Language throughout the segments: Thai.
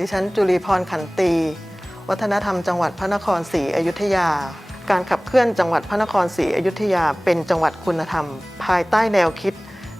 ดิฉันจุลีพรขันตี วัฒนธรรมจังหวัดพระนครศรีอยุธยา การขับเคลื่อนจังหวัดพระนครศรีอยุธยาเป็นจังหวัดคุณธรรม ภายใต้แนวคิด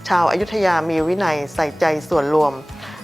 ชาวอายุทยามีวินัยใส่ใจส่วนรวม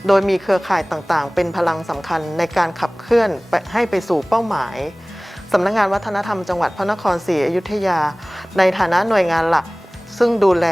โดยมีเครือข่ายต่างๆ เป็นพลังสำคัญในการขับเคลื่อนให้ไปสู่เป้าหมายสำนักงานวัฒนธรรมจังหวัดพระนครศรีอยุธยา ในฐานะหน่วยงานหลัก ซึ่งดูแล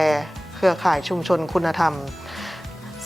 เครือข่ายชุมชนคุณธรรม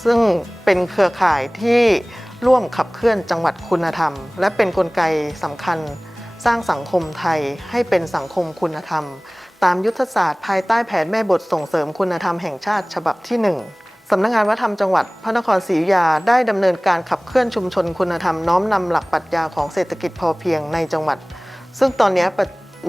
ซึ่งเป็นเครือข่ายที่ ร่วมขับเคลื่อนจังหวัดคุณธรรม และเป็นนกลไกสำคัญ สร้างสังคมไทยให้เป็นสังคมคุณธรรม ตามยุทธศาสตร์ภายใต้แผนแม่บทส่งเสริมคุณธรรมแห่งชาติฉบับที่ 1สำนักงานวัฒนธรรมจังหวัดพระนครศรีอยุธยาได้ดำเนินการขับเคลื่อนชุมชนคุณธรรมน้อมนำหลักปรัชญาของเศรษฐกิจพอเพียงในจังหวัด ซึ่งตอนนี้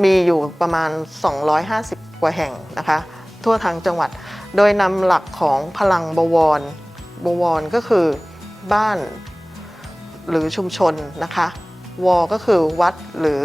มีอยู่ประมาณ 250 กว่าแห่งนะคะ ทั่วทางจังหวัด โดยนำหลักของพลังบวร บวรก็คือ บ้าน หรือชุมชนนะคะวก็คือวัดหรือ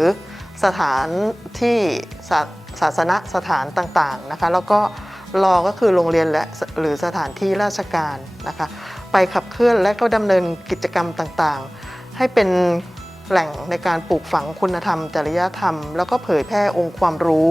สถานที่ศาศาสนสถานต่างๆนะคะแล้วก็รอก็คือโรงเรียนและหรือสถานที่ราชการนะคะไปขับเคลื่อนและก็ดำเนินกิจกรรมต่างๆ ให้เป็นแหล่งในการปลูกฝังคุณธรรม จริยธรรม แล้วก็เผยแพร่องค์ความรู้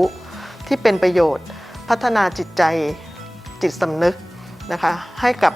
ที่เป็นประโยชน์ พัฒนาจิตใจจิตสำนึกนะคะให้กับ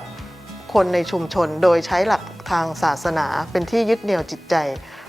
คนในชุมชนโดยใช้หลัก ทางศาสนา เป็นที่ยึดเหนี่ยวจิตใจ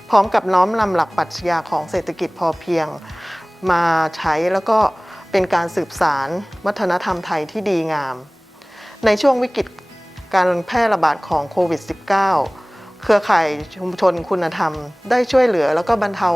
พร้อมกับน้อมนำหลักปรัชญาของเศรษฐกิจพอเพียง มาใช้แล้วก็เป็นการสืบสารวัฒนธรรมไทยที่ดีงาม ในช่วงวิกฤตการแพร่ระบาดของโควิด -19 เครือข่ายชุมชนคุณธรรม ได้ช่วยเหลือแล้วก็บรรเทา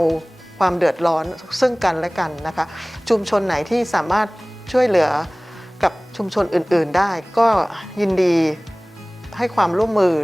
ความเดือดร้อนซึ่งกันและกันนะคะ ชุมชนไหนที่สามารถช่วยเหลือกับชุมชนอื่น ๆ ได้ ก็ยินดีให้ความร่วมมือ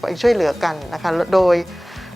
ไปช่วยเหลือกันนะคะโดย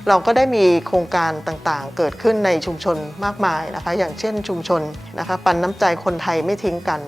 เราก็ได้มีโครงการต่างๆ เกิดขึ้นในชุมชนมากมายนะคะ อย่างเช่นชุมชนนะคะปันน้ำใจคนไทยไม่ทิ้งกัน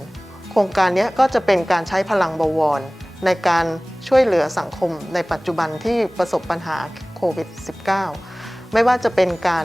โครงการนี้ก็จะเป็นการใช้พลังบวร ในการช่วยเหลือสังคมในปัจจุบันที่ประสบปัญหาโควิด -19 ไม่ว่าจะเป็นการ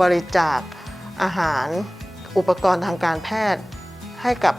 บริจาคอาหาร อุปกรณ์ทางการแพทย์ให้กับ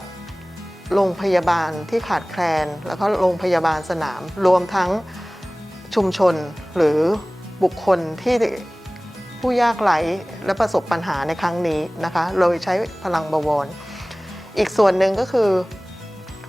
โรงพยาบาลที่ขาดแคลน แล้วก็โรงพยาบาลสนาม รวมทั้ง ชุมชนหรือบุคคลที่ผู้ยากไร้และประสบปัญหาในครั้งนี้นะคะโดยใช้พลังบวร อีกส่วนหนึ่งก็คือ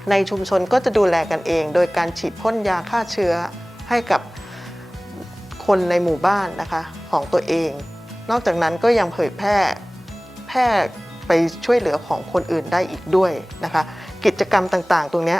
ในชุมชนก็จะดูแลกันเอง โดยการฉีดพ่นยาฆ่าเชื้อให้กับคนในหมู่บ้านนะคะของตัวเอง นอกจากนั้นก็ยังเผยแพร่แพร่ไปช่วยเหลือของคนอื่นได้อีกด้วยนะคะ กิจกรรมต่างๆ ตรงนี้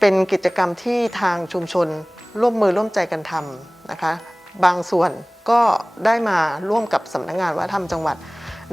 เป็นกิจกรรมที่ทางชุมชน ร่วมมือร่วมใจกันทำนะคะ บางส่วนก็ได้มาร่วมกับสำนักงานวัฒนธรรมจังหวัด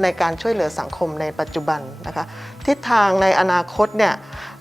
ในการช่วยเหลือสังคมในปัจจุบันนะคะ ทิศทางในอนาคตเนี่ย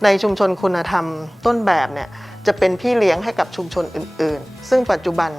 ในชุมชนคุณธรรมต้นแบบเนี่ยจะเป็นพี่เลี้ยงให้กับชุมชนอื่น ๆ ซึ่งปัจจุบัน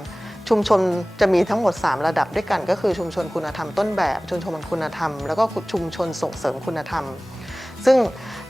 ชุมชนจะมีทั้งหมด 3 ระดับด้วยกัน ก็คือชุมชนคุณธรรมต้นแบบ ชุมชนคุณธรรม แล้วก็ชุมชนส่งเสริมคุณธรรม ซึ่ง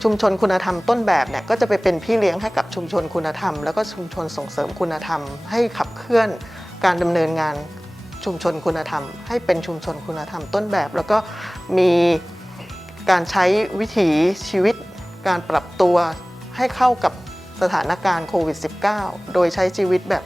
ชุมชนคุณธรรมต้นแบบเนี่ยก็จะไปเป็นพี่เลี้ยงให้กับชุมชนคุณธรรม แล้วก็ชุมชนส่งเสริมคุณธรรม ให้ขับเคลื่อนการดำเนินงานชุมชนคุณธรรม ให้เป็นชุมชนคุณธรรมต้นแบบ แล้วก็มีการใช้วิถีชีวิตการปรับตัวให้เข้ากับสถานการณ์โควิด -19 โดยใช้ชีวิตแบบ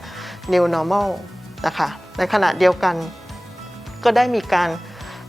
new normal นะคะ ในขณะเดียวกันก็ได้มีการ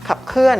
ขับเคลื่อน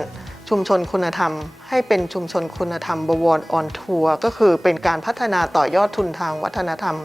ชุมชนคุณธรรม ให้เป็นชุมชนคุณธรรมบวรออนทัวร์ก็คือเป็นการพัฒนาต่อยอดทุนทางวัฒนธรรม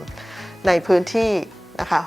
ในพื้นที่นะคะ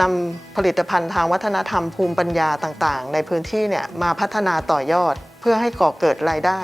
นำผลิตภัณฑ์ทางวัฒนธรรมภูมิปัญญาต่างๆ ในพื้นที่เนี่ยมาพัฒนาต่อยอดเพื่อให้ก่อเกิดรายได้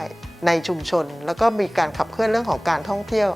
ในชุมชน แล้วก็มีการขับเคลื่อนเรื่องของการท่องเที่ยว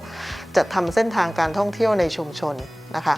จัดทำเส้นทางการท่องเที่ยวในชุมชนนะคะ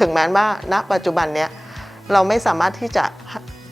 ถึงแม้ว่าณปัจจุบันเนี้ยเราไม่สามารถที่จะ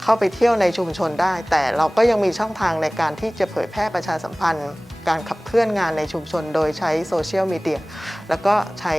เข้าไปเที่ยวในชุมชนได้ แต่เราก็ยังมีช่องทางในการที่จะเผยแพร่ประชาสัมพันธ์ การขับเคลื่อนงานในชุมชน โดยใช้โซเชียลมีเดียแล้วก็ใช้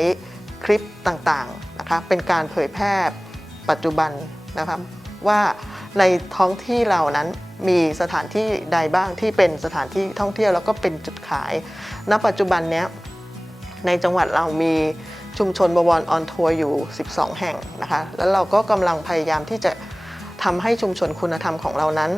คลิปต่างๆนะคะเป็นการเผยแพร่ปัจจุบันนะคะว่าในท้องที่เรานั้นมีสถานที่ใดบ้างที่เป็นสถานที่ท่องเที่ยวแล้วก็เป็นจุดขาย ณ ปัจจุบันเนี้ยในจังหวัดเรามีชุมชนบวรออนทัวร์อยู่ 12 แห่งนะคะ แล้วเราก็กำลังพยายามที่จะ ทำให้ชุมชนคุณธรรมของเรานั้น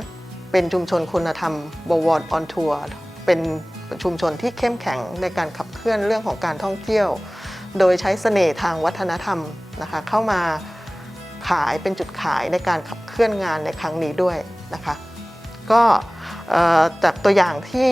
เป็นชุมชนคุณธรรมบวรออนทัวร์เป็นชุมชนที่เข้มแข็งในการขับเคลื่อนเรื่องของการท่องเที่ยว โดยใช้เสน่ห์ทางวัฒนธรรมนะคะเข้ามาขายเป็นจุดขายในการขับเคลื่อนงานในครั้งนี้ด้วยนะคะก็จากตัวอย่างที่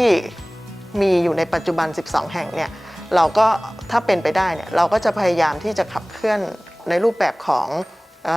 มีอยู่ในปัจจุบัน 12 แห่งเนี่ยเราก็ถ้าเป็นไปได้เนี่ยเราก็จะพยายามที่จะขับเคลื่อนในรูปแบบของอ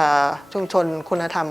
ชุมชนคุณธรรม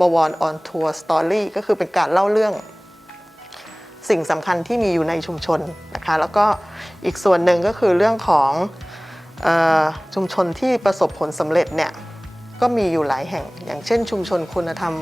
บวรออนทัวร์สตอรี่ก็คือเป็นการเล่าเรื่อง สิ่งสำคัญที่มีอยู่ในชุมชนนะคะ แล้วก็อีกส่วนหนึ่งก็คือเรื่องของออชุมชนที่ประสบผลสำเร็จเนี่ยก็มีอยู่หลายแห่ง อย่างเช่น ชุมชนคุณธรรม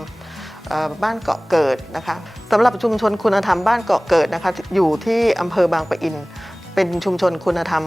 บ้านเกาะเกิดนะคะสำหรับชุมชนคุณธรรมบ้านเกาะเกิดนะคะอยู่ที่อำเภอบางปะอิน เป็นชุมชนคุณธรรม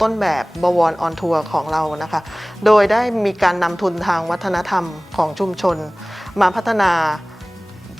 ต้นแบบบวรออนทัวร์ของเรานะคะ โดยได้มีการนำทุนทางวัฒนธรรมของชุมชน มาพัฒนา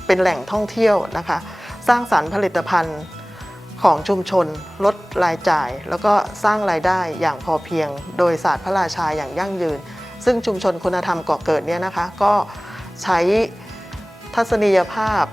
เป็นแหล่งท่องเที่ยวนะคะ สร้างสารรค์ผลิตภัณฑ์ของชุมชน ลดรายจ่าย แล้วก็สร้างรายได้อย่างพอเพียง โดยศาสตร์พระราชาอย่างยั่งยืน ซึ่งชุมชนคุณธรรมเกาะเกิดเนี่ยนะคะ ก็ใช้ทัศนียภาพ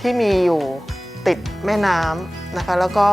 ที่มีอยู่ติดแม่น้ำนะคะ แล้วก็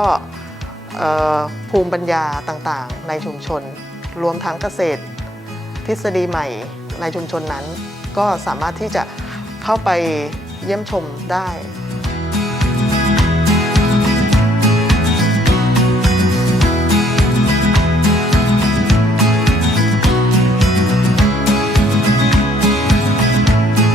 ภูมิปัญญาต่างๆ ในชุมชน รวมทั้งเกษตร ทฤษฎีใหม่ในชุมชนนั้น ก็สามารถที่จะเข้าไปเยี่ยมชมได้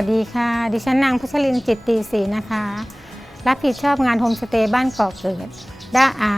วัสดีค่ะ ดิฉันนางพัชรินจิตตีศรีนะคะ รับผิดชอบงานโฮมสเตย์บ้านเกาะเกิดได้อ่า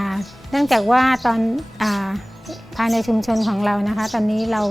เนื่องจากว่าตอนอาภายในชุมชนของเรานะคะ ตอนนี้เรา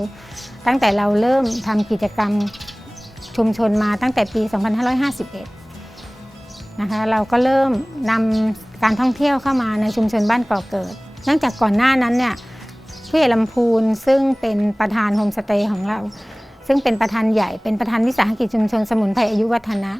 ตั้งแต่เราเริ่มทำกิจกรรมชุมชนมาตั้งแต่ปี 2551 นะคะ เราก็เริ่มนำการท่องเที่ยวเข้ามาในชุมชนบ้านเกาะเกิด เนื่องจากก่อนหน้านั้นเนี่ยผู้ใหญ่ลำพูนซึ่งเป็นประธานโฮมสเตย์ของเรา ซึ่งเป็นประธานใหญ่เป็นประธานวิสาหกิจชุมชนสมุนไพรอายุวัฒนะ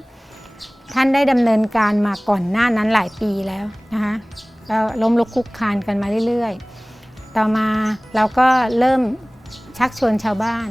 ท่านได้ดำเนินการมาก่อนหน้านั้นหลายปีแล้วนะคะก็ล้มลุกคุกคานกันมาเรื่อยๆ ต่อมาเราก็เริ่มชักชวนชาวบ้าน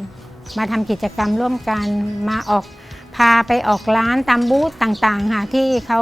มาทำกิจกรรมร่วมกันมาออกพาไปออกร้านตามบูธต่างๆค่ะที่เขา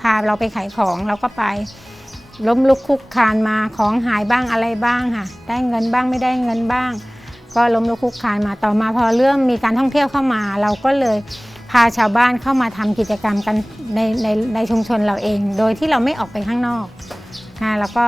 พาเราไปขายของเราก็ไปล้มลุกคุกคานมาของหายบ้างอะไรบ้างค่ะ ได้เงินบ้างไม่ได้เงินบ้าง ก็ล้มลุกคลุกคลานมาต่อมาพอเริ่มมีการท่องเที่ยวเข้ามา เราก็เลยพาชาวบ้านเข้ามาทำกิจกรรมกันในในในชุมชนเราเอง โดยที่เราไม่ออกไปข้างนอกนะแล้วก็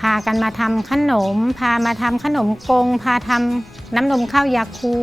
พากันมาทำขนม พามาทำขนมกง พาทำน้ำนมข้าวยาคู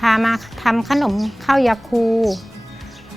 พามาทำขนมข้าวยาคู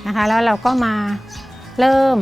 นะคะแล้วเราก็มาเริ่ม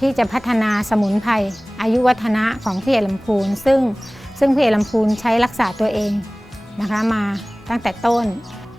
ที่จะพัฒนาสมุนไพรอายุวัฒนะของพี่เอลำพูนซึ่งซึ่งพี่เอลำพูนใช้รักษาตัวเอง นะคะมาตั้งแต่ต้น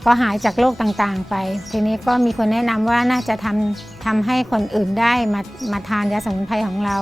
ก็หายจากโรคต่างๆ ไป ทีนี้ก็มีคนแนะนำว่าน่าจะทำทำให้คนอื่นได้มามาทานยาสมุนไพรของเรา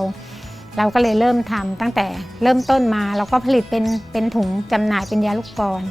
เราก็เลยเริ่มทำตั้งแต่เริ่มต้นมาเราก็ผลิตเป็นเป็นถุงจำหน่ายเป็นยาลูกกร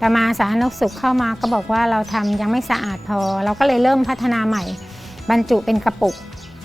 ต่มาสาธารณสุขเข้ามาก็บอกว่าเราทำยังไม่สะอาดพอ เราก็เลยเริ่มพัฒนาใหม่ บรรจุเป็นกระปุก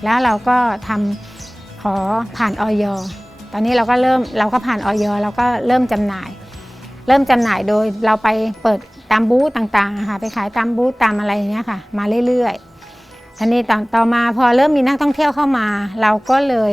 แล้วเราก็ทำขอผ่านออยตอนนี้เราก็เริ่มเราก็ผ่านออยเราก็เริ่มจำหน่าย เริ่มจำหน่ายโดยเราไปเปิดตามบูธต่างๆค่ะไปขายตามบูธตามอะไรอย่างเงี้ยค่ะ มาเรื่อยๆทีนี้ต่อต่อมาพอเริ่มมีนักท่องเที่ยวเข้ามา เราก็เลย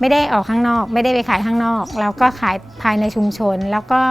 ไม่ได้ออกข้างนอก ไม่ได้ไปขายข้างนอก เราก็ขายภายในชุมชน แล้วก็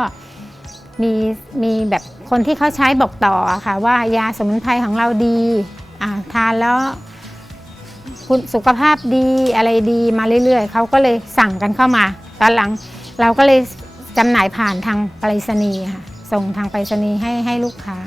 มีมีแบบคนที่เขาใช้บอกต่อค่ะ ว่ายาสมุนไพรของเราดีอ่าทานแล้วคุณสุขภาพดีอะไรดีมาเรื่อยๆเขาก็เลยสั่งกันเข้ามา ตอนหลังเราก็เลย จำหน่ายผ่านทางไปรษณีย์ค่ะส่งทางไปรษณีย์ให้ให้ลูกค้า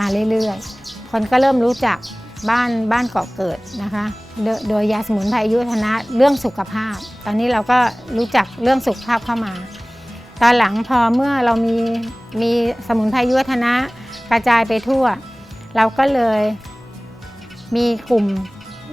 มาเรื่อยๆ คนก็เริ่มรู้จักบ้านบ้านเกาะเกิดนะคะ โดยยาสมุนไพรอายุวัฒนะเรื่องสุขภาพ ตอนนี้เราก็รู้จักเรื่องสุขภาพเข้ามา ตอนหลังพอเมื่อเรามีมีสมุนไพรอายุวัฒนะกระจายไปทั่ว เราก็เลยมีกลุ่ม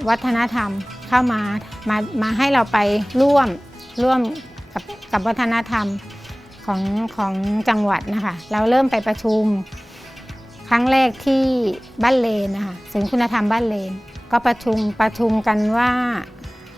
วัฒนธรรมเข้ามามามาให้เราไปร่วมร่วมกับกับวัฒนธรรม ของของจังหวัดนะคะ เราเริ่มไปประชุม ครั้งแรกที่บ้านเลนนะคะศูนย์คุณธรรมบ้านเลน ก็ประชุมประชุมกันว่า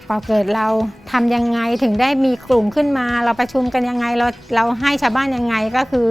พอเกิดเราทำยังไงถึงได้มีกลุ่มขึ้นมา เราประชุมกันยังไงเราเราให้ชาวบ้านยังไงก็คือ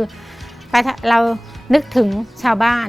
ประทะเรานึกถึงชาวบ้าน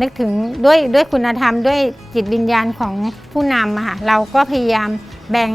นึกถึงด้วยด้วยคุณธรรมด้วยจิตวิญญาณของผู้นำอะค่ะเราก็พยายามแบ่ง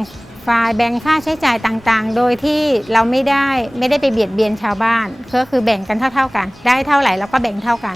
ฝ่ายแบ่งค่าใช้จ่ายต่างๆ โดยที่เราไม่ได้ไม่ได้ไปเบียดเบียนชาวบ้านก็คือแบ่งกันเท่า ๆกัน ได้เท่าไหร่เราก็แบ่งเท่ากัน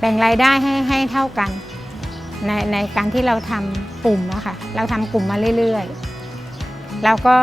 แบ่งรายได้ให้ให้เท่ากัน ในในการที่เราทำกลุ่มอะค่ะเราทำกลุ่มมาเรื่อยๆเราก็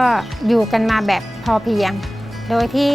อยู่กันมาแบบพอเพียง โดยที่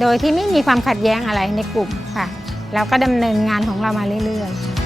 โดยที่ไม่มีความขัดแย้งอะไรในกลุ่มค่ะ เราก็ดำเนินงานของเรามาเรื่อยๆ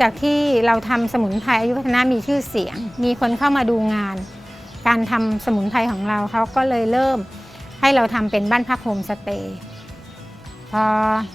จากที่เราทำสมุนไพรอายุพัฒนามีชื่อเสียง มีคนเข้ามาดูงาน การทำสมุนไพรของเราเขาก็เลยเริ่มให้เราทำเป็นบ้านพักโฮมสเตย์พอ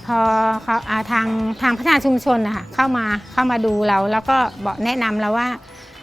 พอเขาอาทางทางพัฒนาชุมชนนะคะเข้ามาเข้ามาดูเรา แล้วก็บอกแนะนำเราว่า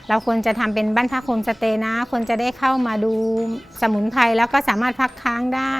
เราควรจะทำเป็นบ้านพักโฮมสเตย์นะควรจะได้เข้ามาดูสมุนไพรแล้วก็สามารถพักค้างได้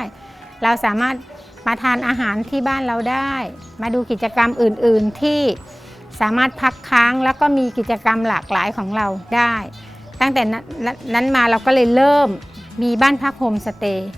เราสามารถมาทานอาหารที่บ้านเราได้ มาดูกิจกรรมอื่น ๆที่ สามารถพักค้างแล้วก็มีกิจกรรมหลากหลายของเราได้ ตั้งแต่นั้นมาเราก็เลยเริ่มมีบ้านพักโฮมสเตย์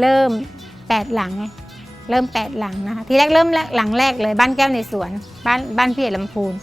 เริ่ม 8 หลัง เริ่ม 8 หลังนะคะทีแรกเริ่มหลังแรกเลยบ้านแก้วในสวนบ้านบ้านพี่เอกลำพูน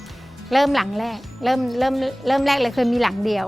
เริ่มหลังแรกเริ่มเริ่มเริ่มแรกเลยคือมีหลังเดียว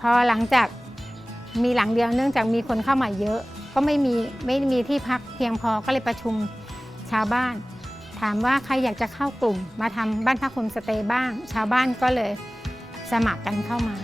พอหลังจากมีหลังเดียวเนื่องจากมีคนเข้ามาเยอะ ก็ไม่มีไม่มีที่พักเพียงพอก็เลยประชุมชาวบ้าน ถามว่าใครอยากจะเข้ากลุ่ม มาทำบ้านพักโฮมสเตย์บ้าง ชาวบ้านก็เลยสมัครกันเข้ามา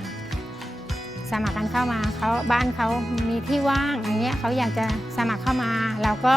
สมัครกันเข้ามาเขาบ้านเขามีที่ว่างอย่างเงี้ยเขาอยากจะสมัครเข้ามาเราก็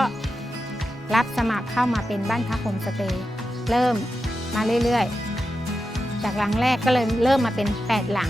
รับสมัครเข้ามาเป็นบ้านพักโฮมสเตย์เริ่มมาเรื่อยๆ จากหลังแรกก็เลยเริ่มมาเป็น 8 หลัง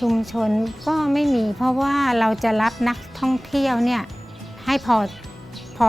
ชุมชนก็ไม่มี เพราะว่าเราจะรับนักท่องเที่ยวเนี่ยให้พอพอ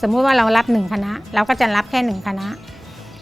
สมมุติว่าเรารับหนึ่งคณะ เราก็จะรับแค่หนึ่งคณะ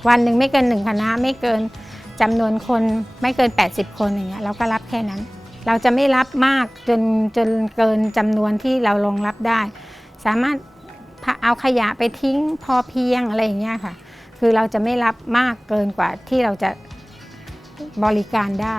วันหนึ่งไม่เกินหนึ่งคณะ ไม่เกินจำนวนคนไม่เกิน 80 คนอย่างเงี้ยเราก็รับแค่นั้น เราจะไม่รับมากจนจนเกินจำนวนที่เรารองรับได้ สามารถเอาขยะไปทิ้งพอเพียงอะไรอย่างเงี้ยค่ะ คือเราจะไม่รับมากเกินกว่าที่เราจะบริการได้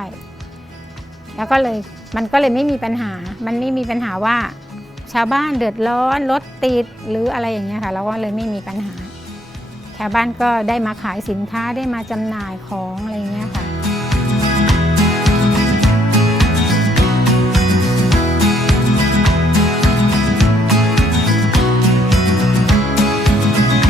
แล้วก็เลยมันก็เลยไม่มีปัญหา มันไม่มีปัญหาว่า ชาวบ้านเดือดร้อนรถติดหรืออะไรอย่างเงี้ยค่ะเราก็เลยไม่มีปัญหา ชาวบ้านก็ได้มาขายสินค้าได้มาจำหน่ายของอะไรเงี้ยค่ะ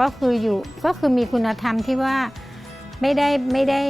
ก็คืออยู่ก็คือมีคุณธรรมที่ว่าไม่ได้ไม่ได้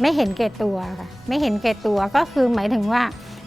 ไม่เห็นแก่ตัวค่ะไม่เห็นแก่ตัวก็คือหมายถึงว่า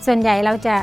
ส่วนใหญ่เราจะ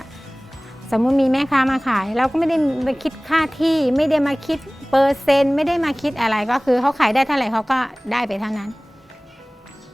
สมมุติมีแม่ค้ามาขาย เราก็ไม่ได้มาคิดค่าที่ไม่ได้มาคิดเปอร์เซ็นต์ไม่ได้มาคิดอะไรก็คือเขาขายได้เท่าไหร่เขาก็ได้ไปเท่านั้น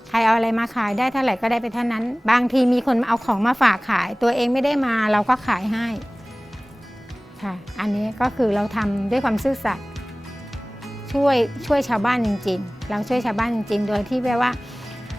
ใครเอาอะไรมาขายได้เท่าไหร่ก็ได้ไปเท่านั้น บางทีมีคนมาเอาของมาฝากขาย ตัวเองไม่ได้มาเราก็ขายให้ค่ะอันนี้ก็คือเราทำด้วยความซื่อสัตย์ ช่วยช่วยชาวบ้านจริง ๆ เราช่วยชาวบ้านจริง ๆ โดยที่แบบว่า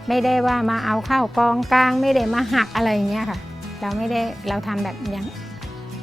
ไม่ได้ว่ามาเอาข้าวกองกลาง ไม่ได้มาหักอะไรอย่างเงี้ยค่ะ เราไม่ได้เราทำแบบอย่าง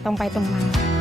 ตรงไปตรงมา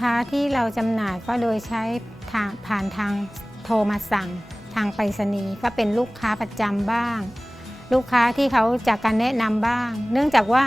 ค้าที่เราจำหน่ายก็โดยใช้ทางผ่านทางโทรมาสั่ง ทางไปรษณีย์ก็เป็นลูกค้าประจำบ้าง ลูกค้าที่เขาจากการแนะนำบ้าง เนื่องจากว่า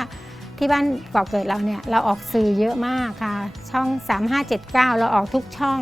ที่บ้านกาะเกิดเราเนี่ยเราออกสื่อเยอะมากค่ะ ช่อง 3579 เราออกทุกช่อง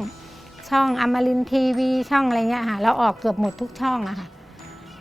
ช่องอมรินทีวีช่องอะไรเงี้ยค่ะเราออกเกือบหมดทุกช่องอะค่ะ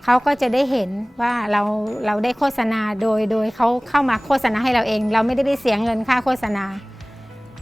เขาก็จะได้เห็นว่าเราเราได้โฆษณาโดยโดยเขาเข้ามาโฆษณาให้เราเอง เราไม่ได้ได้เสียเงินค่าโฆษณา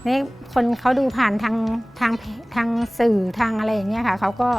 นี่คนเขาดูผ่านทางทางทางสื่อทางอะไรอย่างเงี้ยค่ะเขาก็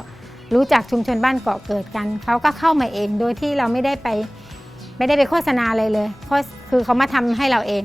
รู้จักชุมชนบ้านเกาะเกิดกันเขาก็เข้ามาเองโดยที่เราไม่ได้ไปไม่ได้ไปโฆษณาอะไรเลยคือเขามาทำให้เราเอง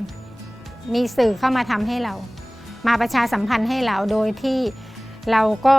มีสื่อเข้ามาทำให้เรา มาประชาสัมพันธ์ให้เราโดยที่เราก็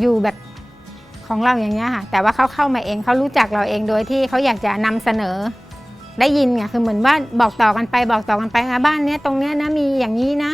อยู่แบบของเราอย่างเงี้ยค่ะแต่ว่าเขาเข้ามาเองเขารู้จักเราเองโดยที่เขาอยากจะนำเสนอ ได้ยินไงคือเหมือนว่าบอกต่อกันไปบอกต่อกันไปนะบ้านเนี้ยตรงเนี้ยนะมีอย่างนี้นะ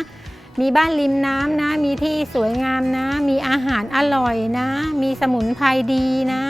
มีบ้านริมน้ำนะ มีที่สวยงามนะ มีอาหารอร่อยนะ มีสมุนไพรดีนะ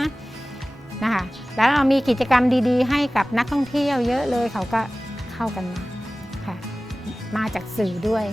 นะคะแล้วเรามีกิจกรรมดีๆ ให้กับนักท่องเที่ยวเยอะเลยเขาก็เข้ากันมาค่ะมาจากสื่อด้วย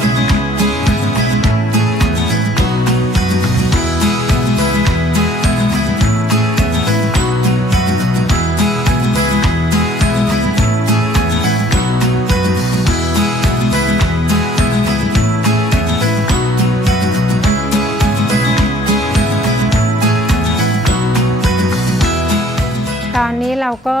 นนี้เราก็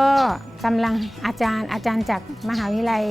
กำลังอาจารย์อาจารย์จากมหาวิทยาลัย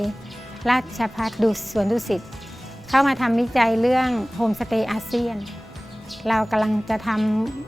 ราชภัฏดุสวนดุสิตเข้ามาทำวิจัยเรื่องโฮมสเตย์อาเซียน เรากำลังจะท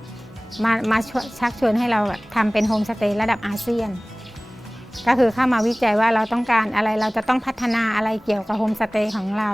ำมามาชชักชวนให้เราทำเป็นโฮมสเตย์ระดับอาเซียน ก็คือเข้ามาวิจัยว่าเราต้องการอะไรเราจะต้องพัฒนาอะไรเกี่ยวกับโฮมสเตย์ของเรา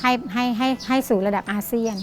ให้ให้ให้ให้สู่ระดับอาเซียน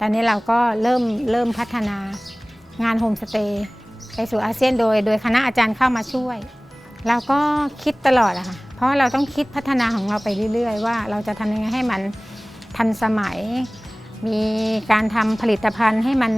ตอนนี้เราก็เริ่มเริ่มพัฒนางานโฮมสเตย์ ไปสู่อาเซียนโดย โดยคณะอาจารย์เข้ามาช่วย เราก็คิดตลอดอะค่ะ เพราะเราต้องคิดพัฒนาของเราไปเรื่อย ๆ ว่าเราจะทำยังไงให้มันทันสมัย มีการทำผลิตภัณฑ์ให้มัน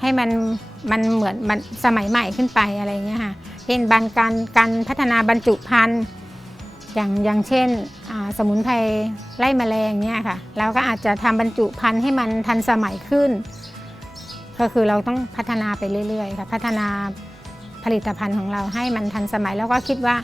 ให้มันมันเหมือนมันสมัยใหม่ขึ้นไปอะไรเงี้ยค่ะเช่นบานการการพัฒนาบรรจุภัณฑ์อย่างอย่างเช่นสมุนไพรไล่แมลงเนี่ยค่ะเราก็อาจจะทำบรรจุภัณฑ์ให้มันทันสมัยขึ้น ก็คือเราต้องพัฒนาไปเรื่อยๆค่ะพัฒนาผลิตภัณฑ์ของเราให้มันทันสมัย แล้วก็คิดว่า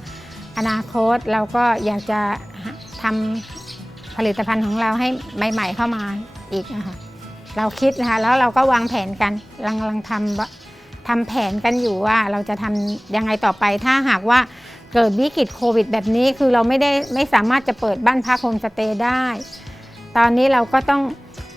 อนาคตเราก็อยากจะทำผลิตภัณฑ์ของเราให้ใหม่ ๆ เข้ามาอีกนะคะเราคิดนะคะแล้วเราก็วางแผนกันกำลังทำทำแผนกันอยู่ว่าเราจะทำยังไงต่อไปถ้าหากว่าเกิดวิกฤตโควิด แบบนี้คือเราไม่ได้ไม่สามารถจะเปิดบ้านพักโฮมสเตย์ได้ ตอนนี้เราก็ต้อง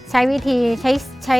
ใช้วิธีใช้ใช้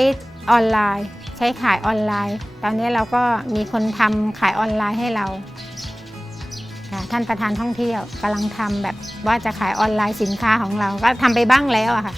ออนไลน์ ใช้ขายออนไลน์ ตอนนี้เราก็มีคนทำขายออนไลน์ให้เราท่านประธานท่องเที่ยวกำลังทำแบบว่าจะขายออนไลน์สินค้าของเราก็ทำไปบ้างแล้วอะค่ะ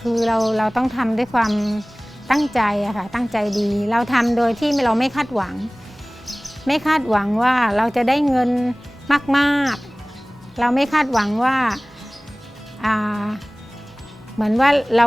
คือเราเราต้องทำด้วยความตั้งใจอะค่ะตั้งใจดี เราทำโดยที่เราไม่คาดหวัง ไม่คาดหวังว่าเราจะได้เงินมากๆ เราไม่คาดหวังว่าอ่าเหมือนว่าเรา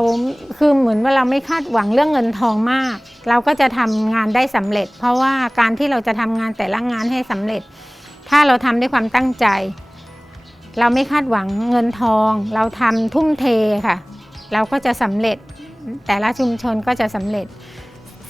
คือเหมือนว่าเราไม่คาดหวังเรื่องเงินทองมาก เราก็จะทำงานได้สำเร็จ เพราะว่าการที่เราจะทำงานแต่ละงานให้สำเร็จ ถ้าเราทำด้วยความตั้งใจ เราไม่คาดหวังเงินทอง เราทำทุ่มเทค่ะ เราก็จะสำเร็จแต่ละชุมชนก็จะสำเร็จ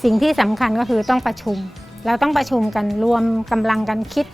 สิ่งที่สำคัญก็คือต้องประชุม เราต้องประชุมกันรวมกำลังกันคิด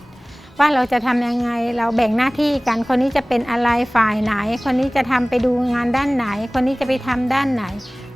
ว่าเราจะทำยังไงเราแบ่งหน้าที่กัน คนนี้จะเป็นอะไรฝ่ายไหน คนนี้จะทำไปดูงานด้านไหน คนนี้จะไปทำด้านไหน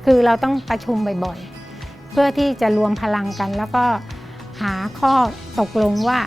คือเราต้องประชุมบ่อยๆ เพื่อที่จะรวมพลังกัน แล้วก็หาข้อตกลงว่า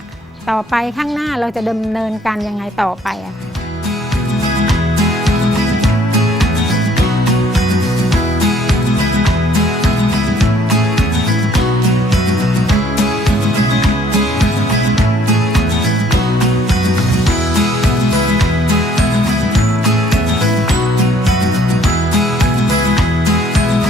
ต่อไปข้างหน้าเราจะดำเนินการยังไงต่อไปอะค่ะ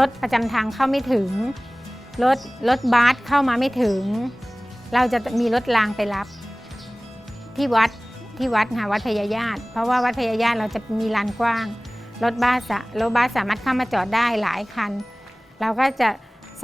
รถประจำทางเข้าไม่ถึง รถรถบัสเข้ามาไม่ถึง เราจะมีรถรางไปรับ ที่วัดที่วัดค่ะวัดพญาญาติ เพราะว่าวัดพญาญาติเราจะมีลานกว้าง รถบัสรถบัสสามารถเข้ามาจอดได้หลายคัน เราก็จะ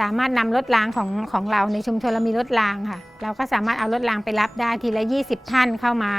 สามารถนำรถรางของของเราในชุมชนเรามีรถรางค่ะ เราก็สามารถเอารถรางไปรับได้ทีละ 20 ท่านเข้ามา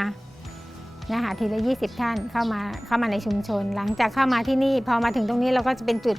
นะคะทีละ 20 ท่านเข้ามาเข้ามาในชุมชน หลังจากเข้ามาที่นี่พอมาถึงตรงนี้เราก็จะเป็นจุด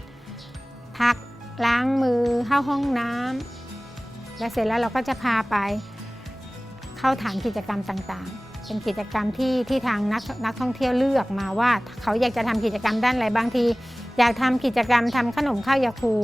พักล้างมือเข้าห้องน้ำและเสร็จแล้วเราก็จะพาไปเข้าฐานกิจกรรมต่างๆ เป็นกิจกรรมที่ที่ทางนักนักท่องเที่ยวเลือกมาว่า เขาอยากจะทำกิจกรรมด้านอะไรบางที อยากทำกิจกรรมทำขนมข้าวยาคู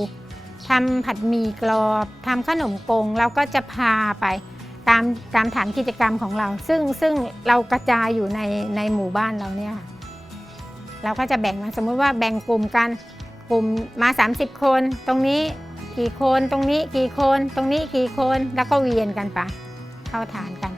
ทำผัดหมี่กรอบทำขนมกงเราก็จะพาไปตามตามฐานกิจกรรมของเรา ซึ่งซึ่งเรากระจายอยู่ในในหมู่บ้านเราเนี่ยค่ะเราก็จะแบ่งมาสมมุติว่าแบ่งกลุ่มกัน กลุ่มมา 30 คน ตรงนี้กี่คนตรงนี้กี่คน ตรงนี้กี่คนแล้วก็เวียนกันไปเข้าฐานกัน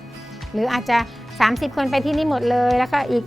หรืออาจจะ 30 คนไปที่นี่หมดเลย แล้วก็อีก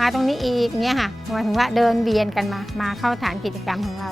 มาตรงนี้อีกเนี่ยค่ะหมายถึงว่าเดินเวียนกันมา มาเข้าฐานกิจกรรมของเรา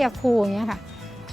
วยาคูอย่างเงี้ยค่ะ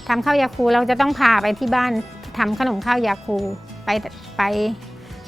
ทำข้าวยาคูเราจะต้องพาไปที่บ้านทำขนมข้าวยาคูไปไป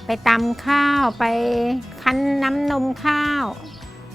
ไปตำข้าวไปคั้นน้ำนมข้าว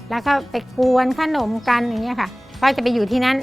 แล้วก็ไปกวนขนมกันอย่างเงี้ยค่ะ ก็จะไปอยู่ที่นั้น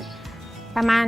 ประมาณ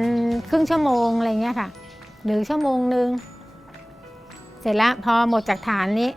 ครึ่งชั่วโมงอะไรเงี้ยค่ะหรือชั่วโมงหนึ่งเสร็จแล้วพอหมดจากฐานนี้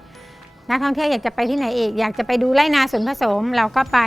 นักท่องเที่ยวอยากจะไปที่ไหนอีก อยากจะไปดูไร่นาสวนผสม เราก็ไป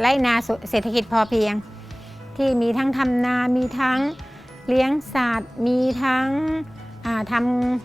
ไร่นาเศรษฐกิจพอเพียง ที่มีทั้งทำนา มีทั้งเลี้ยงสัตว์ มีทั้งท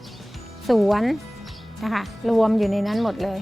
ำสวนนะคะรวมอยู่ในนั้นหมดเลย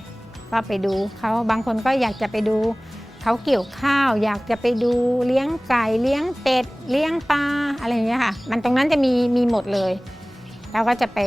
ก็ไปดูเขาบางคนก็อยากจะไปดูเขาเกี่ยวข้าว อยากจะไปดูเลี้ยงไก่เลี้ยงเป็ดเลี้ยงปลาอะไรอย่างเงี้ยค่ะ มันตรงนั้นจะมีมีหมดเลยเราก็จะไป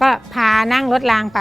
ก็พานั่งรถรางไป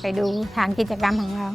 ไปดูฐานกิจกรรมของเรา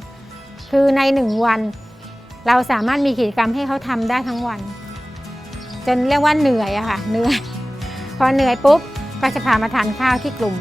คือในหนึ่งวัน เราสามารถมีกิจกรรมให้เขาทำได้ทั้งวัน จนเรียกว่าเหนื่อยอะค่ะเหนื่อยพอเหนื่อยปุ๊บก็จะพามาทานข้าวที่กลุ่ม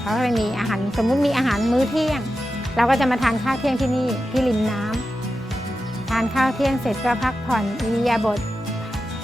เขาจะมีอาหารสมมุติมีอาหารมื้อเที่ยงเราก็จะมาทานข้าวเที่ยงที่นี่ที่ริมน้ำทานข้าวเที่ยงเสร็จก็พักผ่อนอิริยาบถ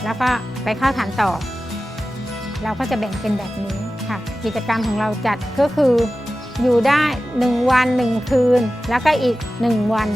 แล้วก็ไปเข้าฐานต่อ เราก็จะแบ่งเป็นแบบนี้ค่ะ กิจกรรมของเราจัดก็คืออยู่ได้ 1 วัน 1 คืน แล้วก็อีก 1 วัน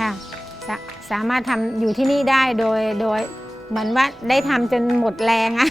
ค่ะสาสามารถทำอยู่ที่นี่ได้โดยโดย เหมือนว่าได้ทำจนหมดแรงอะ